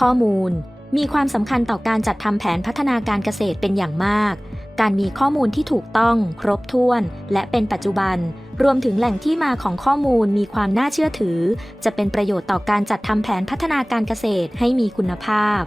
ข้อมูล มีความสำคัญต่อการจัดทำแผนพัฒนาการเกษตรเป็นอย่างมาก การมีข้อมูลที่ถูกต้อง ครบถ้วน และเป็นปัจจุบัน รวมถึงแหล่งที่มาของข้อมูลมีความน่าเชื่อถือ จะเป็นประโยชน์ต่อการจัดทำแผนพัฒนาการเกษตรให้มีคุณภาพ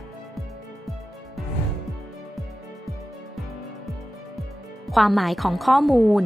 ความหมายของข้อมูล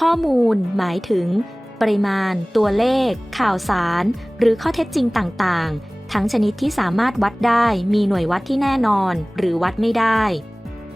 ข้อมูล หมายถึง ปริมาณ ตัวเลข ข่าวสาร หรือข้อเท็จจริงต่างๆ ทั้งชนิดที่สามารถวัดได้มีหน่วยวัดที่แน่นอน หรือวัดไม่ได้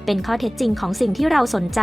เป็นข้อเท็จจริงของสิ่งที่เราสนใจ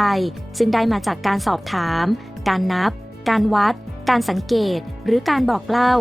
ซึ่งได้มาจากการสอบถาม การนับ การวัด การสังเกต หรือการบอกเล่า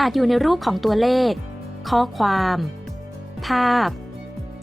อาจอยู่ในรูปของตัวเลข ข้อความ ภาพ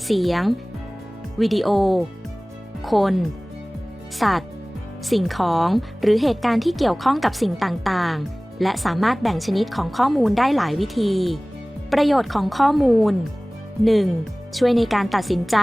เสียง วิดีโอ คน สัตว์ สิ่งของหรือเหตุการณ์ที่เกี่ยวข้องกับสิ่งต่างๆ และสามารถแบ่งชนิดของข้อมูลได้หลายวิธี ประโยชน์ของข้อมูล 1. ช่วยในการตัดสินใจ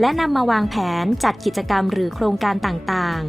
และนำมาวางแผนจัดกิจกรรมหรือโครงการต่าง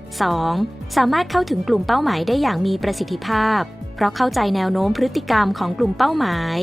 ๆ 2. สามารถเข้าถึงกลุ่มเป้าหมายได้อย่างมีประสิทธิภาพ เพราะเข้าใจแนวโน้มพฤติกรรมของกลุ่มเป้าหมาย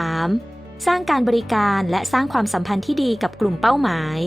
3. สร้างการบริการและสร้างความสัมพันธ์ที่ดีกับกลุ่มเป้าหมาย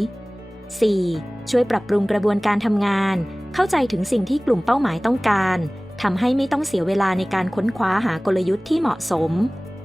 4. ช่วยปรับปรุงกระบวนการทำงาน เข้าใจถึงสิ่งที่กลุ่มเป้าหมายต้องการทำให้ไม่ต้องเสียเวลาในการค้นคว้าหากลยุทธ์ที่เหมาะสม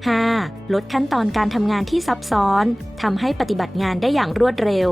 5. ลดขั้นตอนการทำงานที่ซับซ้อนทำให้ปฏิบัติงานได้อย่างรวดเร็ว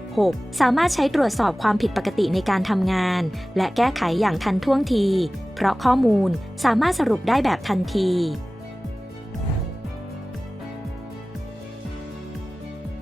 6. สามารถใช้ตรวจสอบความผิดปกติในการทำงาน และแก้ไขอย่างทันท่วงที เพราะข้อมูลสามารถสรุปได้แบบทันที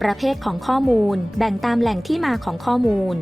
ประเภทของข้อมูลแบ่งตามแหล่งที่มาของข้อมูล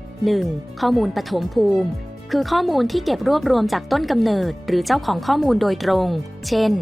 1. ข้อมูลปฐมภูมิ คือข้อมูลที่เก็บรวบรวมจากต้นกำเนิด หรือเจ้าของข้อมูลโดยตรง เช่น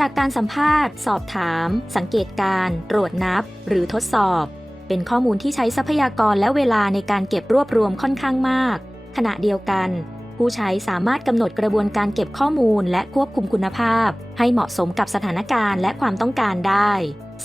จากการสัมภาษณ์ สอบถาม สังเกตการตรวจนับ หรือทดสอบ เป็นข้อมูลที่ใช้ทรัพยากรและเวลาในการเก็บรวบรวมค่อนข้างมาก ขณะเดียวกัน ผู้ใช้สามารถกำหนดกระบวนการเก็บข้อมูลและควบคุมคุณภาพ ให้เหมาะสมกับสถานการณ์และความต้องการได้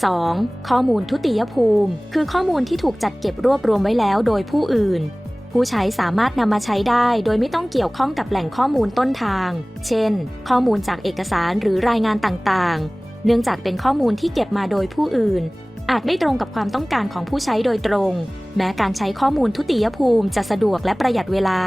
2. ข้อมูลทุติยภูมิ คือข้อมูลที่ถูกจัดเก็บรวบรวมไว้แล้วโดยผู้อื่น ผู้ใช้สามารถนำมาใช้ได้โดยไม่ต้องเกี่ยวข้องกับแหล่งข้อมูลต้นทาง เช่น ข้อมูลจากเอกสารหรือรายงานต่างๆ เนื่องจากเป็นข้อมูลที่เก็บมาโดยผู้อื่น อาจไม่ตรงกับความต้องการของผู้ใช้โดยตรง แม้การใช้ข้อมูลทุติยภูมิจะสะดวกและประหยัดเวลา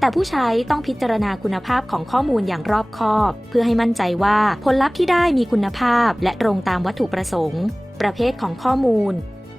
แต่ผู้ใช้ต้องพิจารณาคุณภาพของข้อมูลอย่างรอบคอบ เพื่อให้มั่นใจว่าผลลัพธ์ที่ได้มีคุณภาพ และตรงตามวัตถุประสงค์ ประเภทของข้อมูล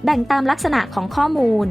แบ่งตามลักษณะของข้อมูล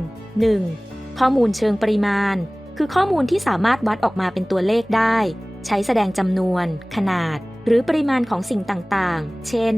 1. ข้อมูลเชิงปริมาณ คือข้อมูลที่สามารถวัดออกมาเป็นตัวเลขได้ ใช้แสดงจำนวน ขนาด หรือปริมาณของสิ่งต่างๆ เช่น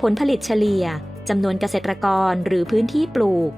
ผลผลิตเฉลี่ยจำนวนเกษตรกรหรือพื้นที่ปลูก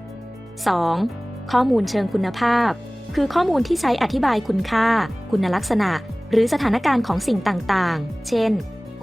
2. ข้อมูลเชิงคุณภาพ คือข้อมูลที่ใช้อธิบายคุณค่า คุณลักษณะ หรือสถานการณ์ของสิ่งต่างๆ เช่น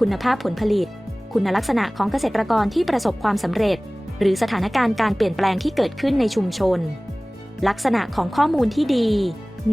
คุณภาพผลผลิต คุณลักษณะของเกษตรกรที่ประสบความสำเร็จ หรือสถานการณ์การเปลี่ยนแปลงที่เกิดขึ้นในชุมชน ลักษณะของข้อมูลที่ดี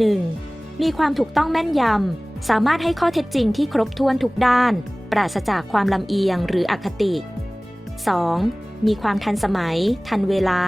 1. มีความถูกต้องแม่นยำ สามารถให้ข้อเท็จจริงที่ครบถ้วนทุกด้าน ปราศจากความลำเอียงหรืออคติ 2. มีความทันสมัย ทันเวลา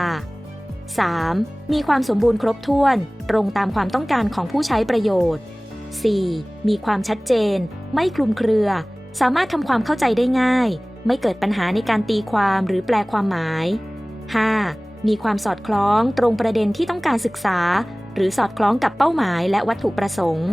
3. มีความสมบูรณ์ครบถ้วน ตรงตามความต้องการของผู้ใช้ประโยชน์ 4. มีความชัดเจน ไม่คลุมเครือ สามารถทำความเข้าใจได้ง่าย ไม่เกิดปัญหาในการตีความหรือแปลความหมาย 5. มีความสอดคล้องตรงประเด็นที่ต้องการศึกษา หรือสอดคล้องกับเป้าหมายและวัตถุประสงค์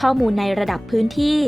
ข้อมูลในระดับพื้นที่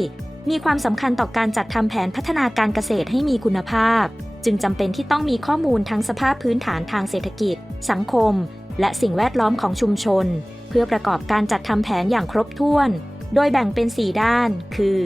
มีความสำคัญต่อการจัดทำแผนพัฒนาการเกษตรให้มีคุณภาพ จึงจำเป็นที่ต้องมีข้อมูลทั้งสภาพพื้นฐานทางเศรษฐกิจ สังคม และสิ่งแวดล้อมของชุมชน เพื่อประกอบการจัดทำแผนอย่างครบถ้วน โดยแบ่งเป็น 4 ด้าน คือ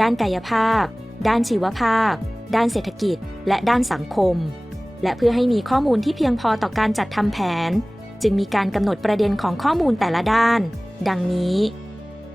ด้านกายภาพ ด้านชีวภาพ ด้านเศรษฐกิจ และด้านสังคม และเพื่อให้มีข้อมูลที่เพียงพอต่อการจัดทำแผน จึงมีการกำหนดประเด็นของข้อมูลแต่ละด้าน ดังนี้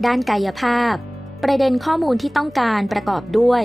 ด้านกายภาพ ประเด็นข้อมูลที่ต้องการประกอบด้วย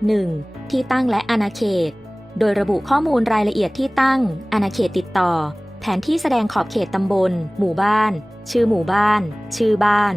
1. ที่ตั้งและอาณาเขต โดยระบุข้อมูลรายละเอียดที่ตั้ง อาณาเขตติดต่อ แผนที่แสดงขอบเขตตำบล หมู่บ้าน ชื่อหมู่บ้าน ชื่อบ้าน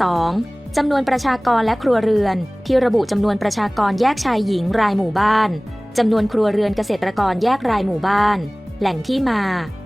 2. จำนวนประชากรและครัวเรือน ที่ระบุจำนวนประชากรแยกชายหญิงรายหมู่บ้านจำนวนครัวเรือนเกษตรกรแยกรายหมู่บ้าน แหล่งที่มา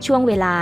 ช่วงเวลา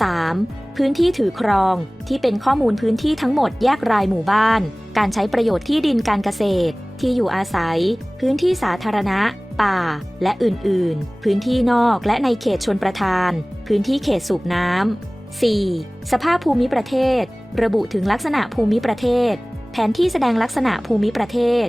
3. พื้นที่ถือครองที่เป็นข้อมูลพื้นที่ทั้งหมดแยกรายหมู่บ้าน การใช้ประโยชน์ที่ดินการเกษตร ที่อยู่อาศัย พื้นที่สาธารณะ ป่า และอื่นๆ พื้นที่นอกและในเขตชนประทาน พื้นที่เขตสูบน้ำ 4. สภาพภูมิประเทศ ระบุถึงลักษณะภูมิประเทศ แผนที่แสดงลักษณะภูมิประเทศ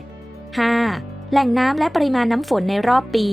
5. แหล่งน้ำและปริมาณน้ำฝนในรอบปี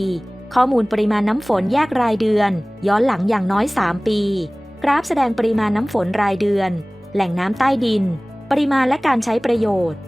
ข้อมูลปริมาณน้ำฝนแยกรายเดือน ย้อนหลังอย่างน้อย 3 ปี กราฟแสดงปริมาณน้ำฝนรายเดือน แหล่งน้ำใต้ดิน ปริมาณและการใช้ประโยชน์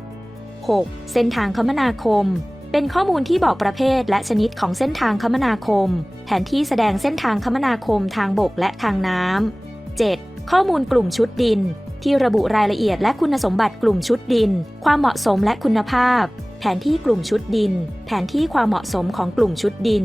6. เส้นทางคมนาคม เป็นข้อมูลที่บอกประเภทและชนิดของเส้นทางคมนาคม แผนที่แสดงเส้นทางคมนาคมทางบกและทางน้ำ 7. ข้อมูลกลุ่มชุดดิน ที่ระบุรายละเอียดและคุณสมบัติกลุ่มชุดดิน ความเหมาะสมและคุณภาพ แผนที่กลุ่มชุดดิน แผนที่ความเหมาะสมของกลุ่มชุดดิน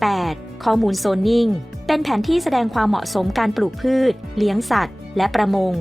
8. ข้อมูลโซนนิ่ง เป็นแผนที่แสดงความเหมาะสมการปลูกพืช เลี้ยงสัตว์ และประมง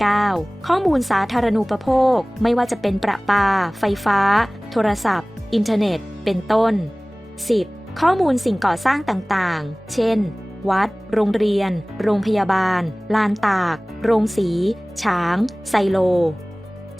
9. ข้อมูลสาธารณูปโภค ไม่ว่าจะเป็นประปา ไฟฟ้า โทรศัพท์ อินเทอร์เน็ต เป็นต้น 10. ข้อมูลสิ่งก่อสร้างต่างๆ เช่น วัด โรงเรียน โรงพยาบาล ลานตาก โรงสีช้าง ไซโล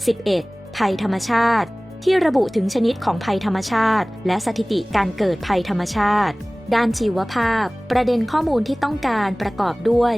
11. ภัยธรรมชาติ ที่ระบุถึงชนิดของภัยธรรมชาติ และสถิติการเกิดภัยธรรมชาติ ด้านชีวภาพ ประเด็นข้อมูลที่ต้องการประกอบด้วย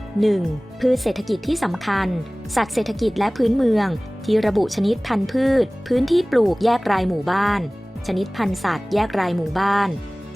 1. พืชเศรษฐกิจที่สำคัญ สัตว์เศรษฐกิจและพื้นเมือง ที่ระบุชนิดพันธุ์พืช พื้นที่ปลูกแยกรายหมู่บ้าน ชนิดพันธุ์สัตว์แยกรายหมู่บ้าน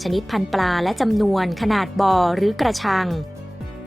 ชนิดพันธุ์ปลาและจำนวน ขนาดบ่อหรือกระชัง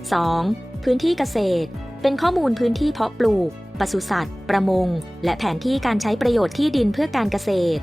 2. พื้นที่เกษตร เป็นข้อมูลพื้นที่เพาะปลูก ปศุสัตว์ ประมง และแผนที่การใช้ประโยชน์ที่ดินเพื่อการเกษตร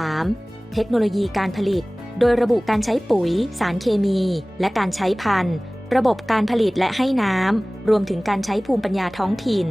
3. เทคโนโลยีการผลิต โดยระบุการใช้ปุ๋ย สารเคมี และการใช้พันธุ์ ระบบการผลิตและให้น้ำ รวมถึงการใช้ภูมิปัญญาท้องถิ่น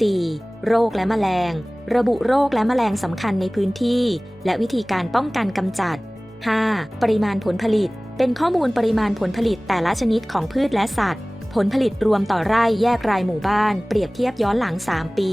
4. โรคและแมลง ระบุโรคและแมลงสำคัญในพื้นที่ และวิธีการป้องกันกำจัด 5. ปริมาณผลผลิต เป็นข้อมูลปริมาณผลผลิตแต่ละชนิดของพืชและสัตว์ ผลผลิตรวมต่อไร่แยกรายหมู่บ้าน เปรียบเทียบย้อนหลัง 3 ปี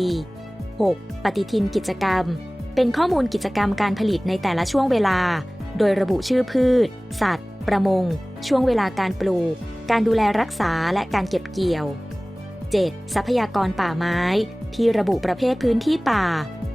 6. ปฏิทินกิจกรรม เป็นข้อมูลกิจกรรมการผลิตในแต่ละช่วงเวลา โดยระบุชื่อพืช สัตว์ ประมง ช่วงเวลาการปลูก การดูแลรักษาและการเก็บเกี่ยว 7. ทรัพยากรป่าไม้ ที่ระบุประเภทพื้นที่ป่า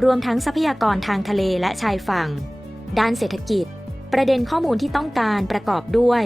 รวมทั้งทรัพยากรทางทะเลและชายฝั่ง ด้านเศรษฐกิจ ประเด็นข้อมูลที่ต้องการประกอบด้วย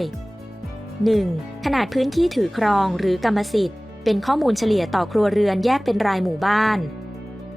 1. ขนาดพื้นที่ถือครองหรือกรรมสิทธิ์ เป็นข้อมูลเฉลี่ยต่อครัวเรือนแยกเป็นรายหมู่บ้าน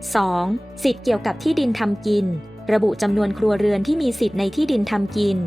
2. สิทธิ์เกี่ยวกับที่ดินทำกิน ระบุจำนวนครัวเรือนที่มีสิทธิ์ในที่ดินทำกิน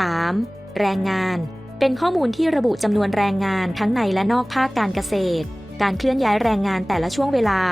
3. แรงงาน เป็นข้อมูลที่ระบุจำนวนแรงงานทั้งในและนอกภาคการเกษตร การเคลื่อนย้ายแรงงานแต่ละช่วงเวลา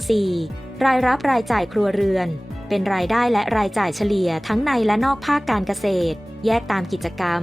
4. รายรับรายจ่ายครัวเรือน เป็นรายได้และรายจ่ายเฉลี่ยทั้งในและนอกภาคการเกษตร แยกตามกิจกรรม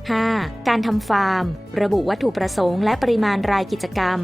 5. การทำฟาร์ม ระบุวัตถุประสงค์และปริมาณรายกิจกรรม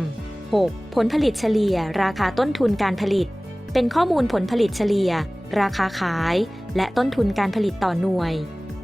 6. ผลผลิตเฉลี่ย ราคาต้นทุนการผลิต เป็นข้อมูลผลผลิตเฉลี่ย ราคาขาย และต้นทุนการผลิตต่อหน่วย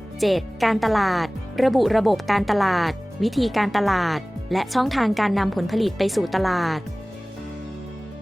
7. การตลาด ระบุระบบการตลาด วิธีการตลาด และช่องทางการนำผลผลิตไปสู่ตลาด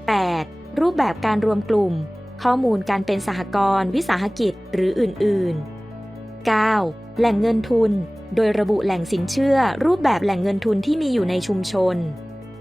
8. รูปแบบการรวมกลุ่ม ข้อมูลการเป็นสหกรณ์วิสาหกิจหรืออื่นๆ 9. แหล่งเงินทุน โดยระบุแหล่งสินเชื่อรูปแบบแหล่งเงินทุนที่มีอยู่ในชุมชน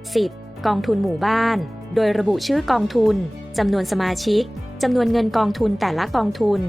10. กองทุนหมู่บ้าน โดยระบุชื่อกองทุนจำนวนสมาชิกจำนวนเงินกองทุนแต่ละกองทุน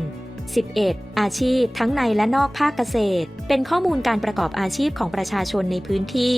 11. อาชีพทั้งในและนอกภาคเกษตร เป็นข้อมูลการประกอบอาชีพของประชาชนในพื้นที่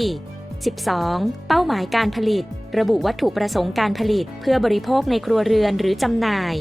12. เป้าหมายการผลิต ระบุวัตถุประสงค์การผลิตเพื่อบริโภคในครัวเรือนหรือจำหน่าย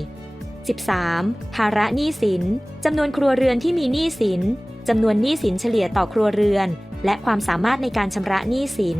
13. ภาระหนี้สินจำนวนครัวเรือนที่มีหนี้สินจำนวนหนี้สินเฉลี่ยต่อครัวเรือน และความสามารถในการชำระหนี้สิน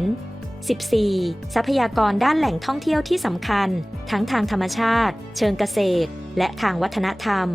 14. ทรัพยากรด้านแหล่งท่องเที่ยวที่สำคัญ ทั้งทางธรรมชาติ เชิงเกษตร และทางวัฒนธรรม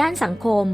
ด้านสังคม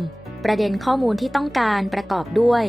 ประเด็นข้อมูลที่ต้องการประกอบด้วย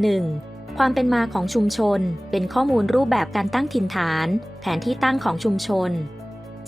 1. ความเป็นมาของชุมชน เป็นข้อมูลรูปแบบการตั้งถิ่นฐาน แผนที่ตั้งของชุมชน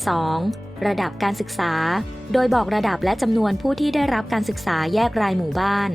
2. ระดับการศึกษา โดยบอกระดับและจำนวนผู้ที่ได้รับการศึกษาแยกรายหมู่บ้าน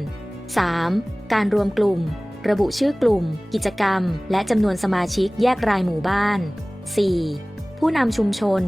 3. การรวมกลุ่ม ระบุชื่อกลุ่ม กิจกรรม และจำนวนสมาชิกแยกรายหมู่บ้าน 4. ผู้นำชุมชน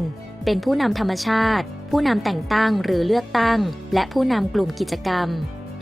เป็นผู้นำธรรมชาติ ผู้นำแต่งตั้งหรือเลือกตั้ง และผู้นำกลุ่มกิจกรรม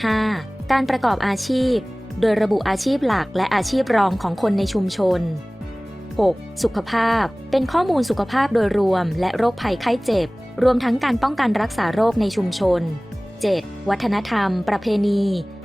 5. การประกอบอาชีพ โดยระบุอาชีพหลักและอาชีพรองของคนในชุมชน 6. สุขภาพ เป็นข้อมูลสุขภาพโดยรวม และโรคภัยไข้เจ็บ รวมทั้งการป้องกันรักษาโรคในชุมชน 7. วัฒนธรรม ประเพณี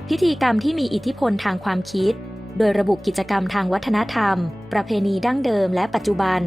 พิธีกรรมที่มีอิทธิพลทางความคิด โดยระบุกิจกรรมทางวัฒนธรรม ประเพณีดั้งเดิมและปัจจุบัน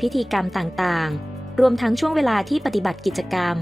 พิธีกรรมต่างๆ รวมทั้งช่วงเวลาที่ปฏิบัติกิจกรรม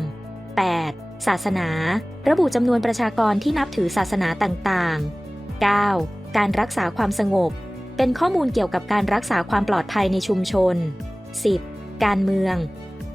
8. ศาสนา ระบุจำนวนประชากรที่นับถือศาสนาต่างๆ 9. การรักษาความสงบ เป็นข้อมูลเกี่ยวกับการรักษาความปลอดภัยในชุมชน 10. การเมือง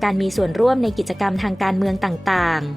การมีส่วนร่วมในกิจกรรมทางการเมืองต่างๆ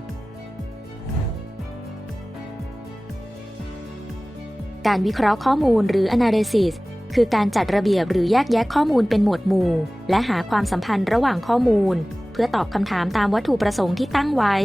การวิเคราะห์ข้อมูลหรือ analysis คือการจัดระเบียบหรือแยกแยะข้อมูลเป็นหมวดหมู่ และหาความสัมพันธ์ระหว่างข้อมูล เพื่อตอบคำถามตามวัตถุประสงค์ที่ตั้งไว้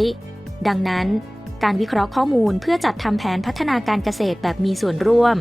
ดังนั้น การวิเคราะห์ข้อมูลเพื่อจัดทำแผนพัฒนาการเกษตรแบบมีส่วนร่วม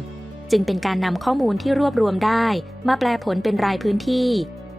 จึงเป็นการนำข้อมูลที่รวบรวมได้ มาแปลผลเป็นรายพื้นที่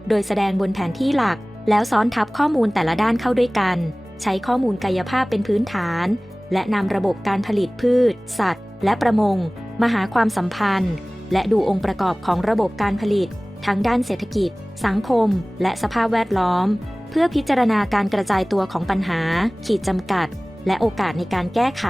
โดยแสดงบนแผนที่หลัก แล้วซ้อนทับข้อมูลแต่ละด้านเข้าด้วยกัน ใช้ข้อมูลกายภาพเป็นพื้นฐาน และนำระบบการผลิตพืช สัตว์ และประมง มาหาความสัมพันธ์ และดูองค์ประกอบของระบบการผลิต ทั้งด้านเศรษฐกิจ สังคม และสภาพแวดล้อม เพื่อพิจารณาการกระจายตัวของปัญหา ขีดจำกัด และโอกาสในการแก้ไข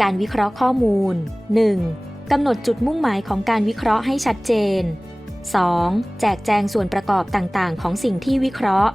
การวิเคราะห์ข้อมูล 1. กำหนดจุดมุ่งหมายของการวิเคราะห์ให้ชัดเจน 2. แจกแจงส่วนประกอบต่างๆ ของสิ่งที่วิเคราะห์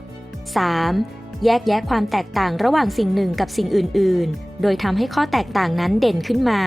3. แยกแยะความแตกต่างระหว่างสิ่งหนึ่งกับสิ่งอื่น ๆ โดยทำให้ข้อแตกต่างนั้นเด่นขึ้นมา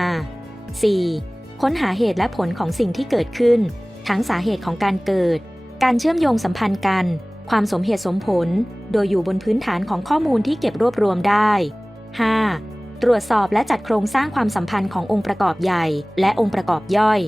4. ค้นหาเหตุและผลของสิ่งที่เกิดขึ้น ทั้งสาเหตุของการเกิด การเชื่อมโยงสัมพันธ์กัน ความสมเหตุสมผล โดยอยู่บนพื้นฐานของข้อมูลที่เก็บรวบรวมได้ 5. ตรวจสอบและจัดโครงสร้างความสัมพันธ์ขององค์ประกอบใหญ่ และองค์ประกอบย่อย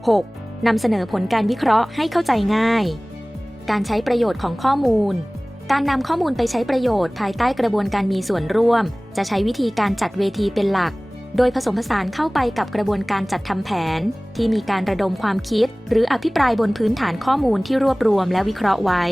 6. นำเสนอผลการวิเคราะห์ให้เข้าใจง่าย การใช้ประโยชน์ของข้อมูล การนำข้อมูลไปใช้ประโยชน์ภายใต้กระบวนการมีส่วนร่วม จะใช้วิธีการจัดเวทีเป็นหลัก โดยผสมผสานเข้าไปกับกระบวนการจัดทำแผน ที่มีการระดมความคิด หรืออภิปรายบนพื้นฐานข้อมูลที่รวบรวมและวิเคราะห์ไว้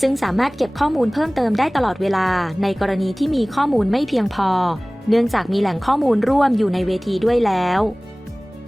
ซึ่งสามารถเก็บข้อมูลเพิ่มเติมได้ตลอดเวลา ในกรณีที่มีข้อมูลไม่เพียงพอ เนื่องจากมีแหล่งข้อมูลร่วมอยู่ในเวทีด้วยแล้ว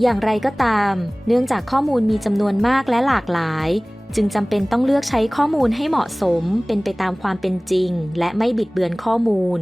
อย่างไรก็ตาม เนื่องจากข้อมูลมีจำนวนมากและหลากหลาย จึงจำเป็นต้องเลือกใช้ข้อมูลให้เหมาะสม เป็นไปตามความเป็นจริง และไม่บิดเบือนข้อมูล